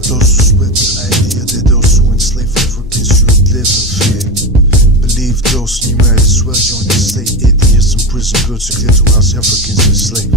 Those os sweaters. A idea that those who enslave Africans should live in fear. Believe those new married well join the state. Atheists and prison goods are clear to us Africans enslaved.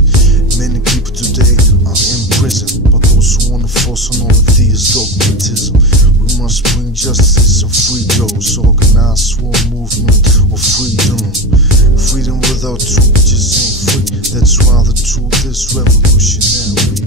Many people today are in prison, but those who want to force on all atheist dogmatism. We must bring justice and free those, organize war movement or freedom. Freedom without truth just ain't free. That's why the truth is revolutionary.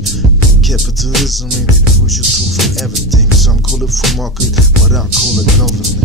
Capitalism ain't crucial tool for everything. Some call it free market, but I call it government.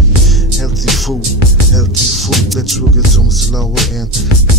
Healthy food, healthy food. Work it on slower and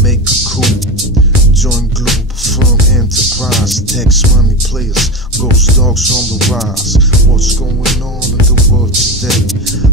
make it cool. Join Globalfirm enterprise. Tax money players, GhostDogz on the rise. What's going on in the world today?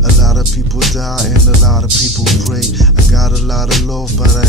A lot of people die and a lot of people pray. I got a lot of love, but I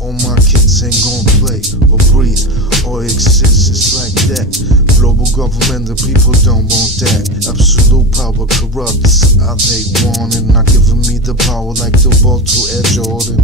All my kids ain't gon' play or breathe or exist. It's like that. Global government, the people don't want that. Absolute power corrupts. How they want not giving me the power like the ball to Ed Jordan.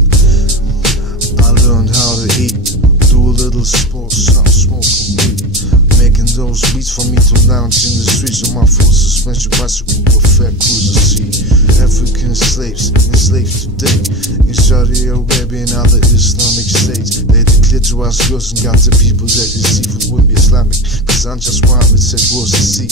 And other Islamic states. They declared to us girls and got the people that you see would be Islamic. Cause I'm just it said was to see.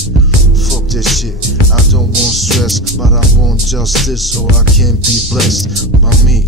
Fuck that shit, I don't want stress, but I want justice or I can't be blessed by me.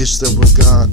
It's that what God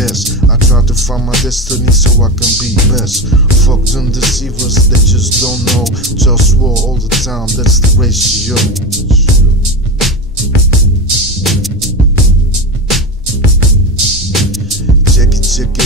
yes. I try to find my destiny so I can be best. Fuck them deceivers, they just don't know. Just war all the time, that's the ratio.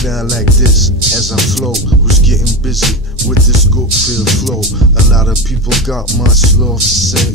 Out like this as I flow. Was getting busy with this good feel flow. A lot of people got much love to say.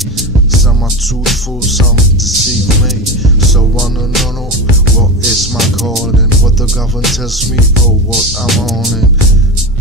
Some are truthful, some deceive me. So I don't know what is my calling, what the government tells me, or what I'm on. And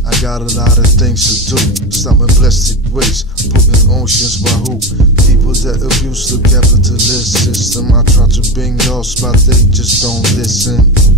I got a lot of things to do. Stopping plastic waste, putting oceans by who? People that abuse the capitalist system. I try to bring laws, but they just don't listen.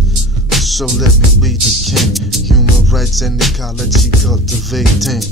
So let me be the king. Human rights and ecology cultivating.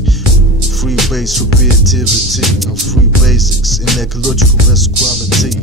Free base for creativity and free basics in ecological best quality.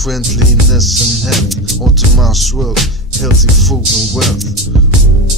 Friendliness and health, ultimate wealth, healthy food and wealth.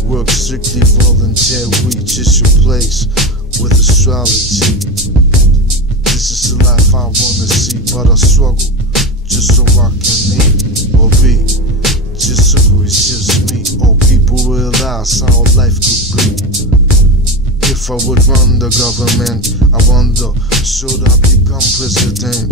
Work strictly volunteer, reaches your place with astrology. This is the life I wanna see, but I struggle just so I can eat or be. Just so it's just me, All people realize how life could be. If I would run the government, I wonder, should I become president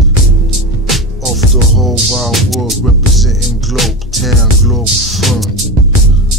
of the whole wide world, representing Globetown, Globe Fun,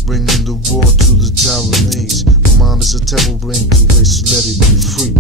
bringing the war to the Taiwanese. My mind is a terrible brain to waste, let it be free.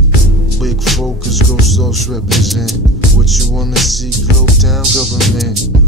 Big focus, ghost those represent what you wanna see, Globetown government.